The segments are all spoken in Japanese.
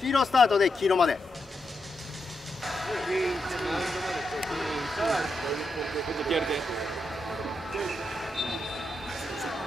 黄色スタートで黄色まで。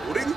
俺に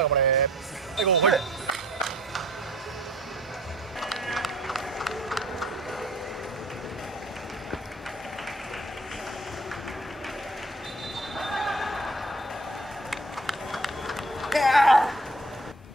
さあ頑張れ。はいゴーはい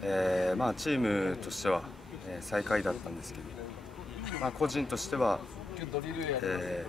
えーまあ、チームとしては、えー最下位だったんですけど、まあ、個人としては、え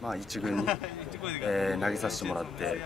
ーまあ、一軍に、えー投げさせてもらって、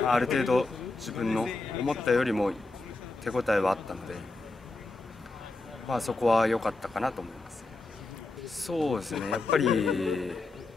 まあ、ある程度自分の思ったよりも手応えはあったので、まあ、そこは良かったかなと思います。そうですねやっぱり、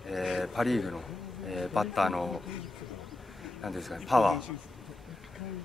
えーパ・リーグの、えーバッターのなんていうんですかね、パワー、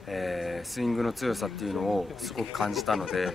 えースイングの強さっていうのをすごく感じたので、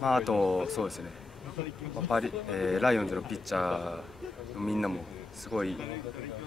まあ、あとそうですね、まあパリえーライオンズのピッチャーのみんなもすごい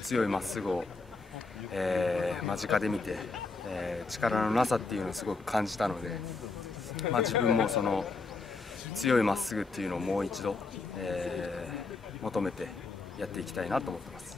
強いまっすぐを、えー間近で見て、えー力のなさっていうのをすごく感じたので、まあ、自分もその強いまっすぐっていうのをもう一度、えー求めてやっていきたいなと思ってます。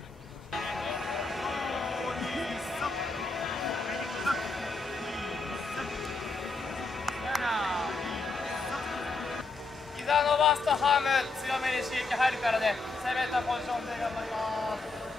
膝伸ばすとハーム強めに刺激入るからね攻めたポジションで頑張ります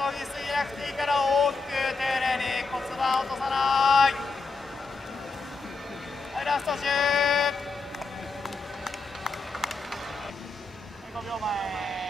はい急ぎすぎなくていいから大きく丁寧に骨盤落とさない。はいラスト10 5秒前。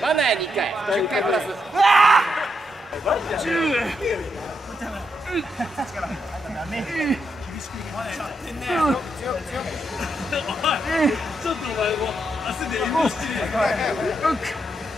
バナヤ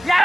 いや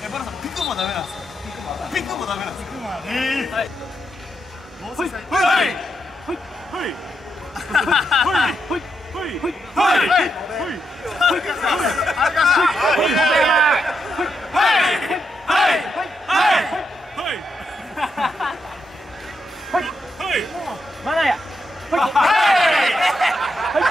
いばい、バラさん、ピッコもダメなんですか？ピックもダメなんですか、はいはい、はい。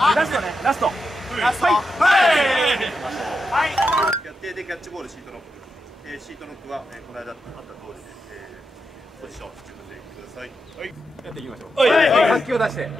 ラス予定でキャッチボールシートノック、えーシートノックは、えーこの間あった通りで、えーポジション自分で行ってください。はい。やってい。きましょう活気を出してはい、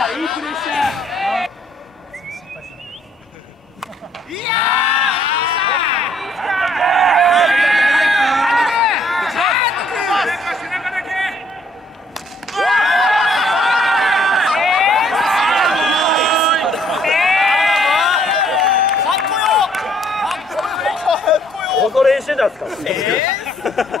恐れしてたんですか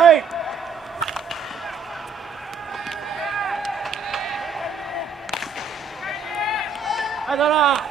はいはい。だな、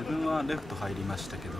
自分はレフト入りましたけど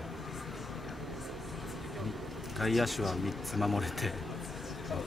外野手は3つ守れて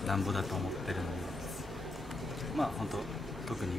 なんぼだと思ってるのでまあ本当特に、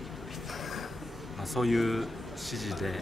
まあ、そういう指示で、えっ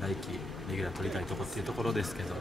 と、来季レギュラー取りたいとこっていうところですけど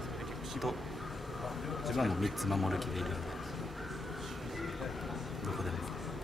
本当自分はもう3つ守る気でいるのでどこでも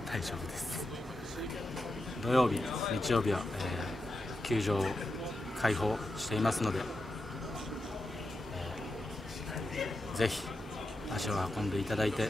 大丈夫です。土曜日日曜日は、えー球場開放していますので、えーぜひ足を運んでいただいて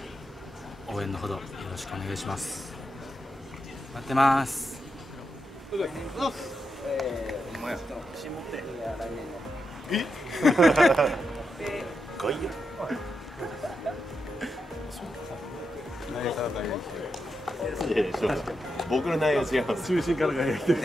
応援のほどよろしくお願いします。待ってます。僕の内容違います。中心からがやってる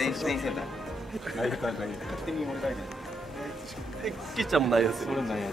全員全員センターキッチャーもないですよ俺ないや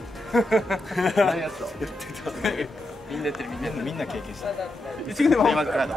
みんなやってるみんなやってるみんな経験した一軍でも開幕カード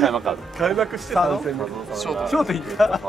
開幕カード開幕してたのショートショート行った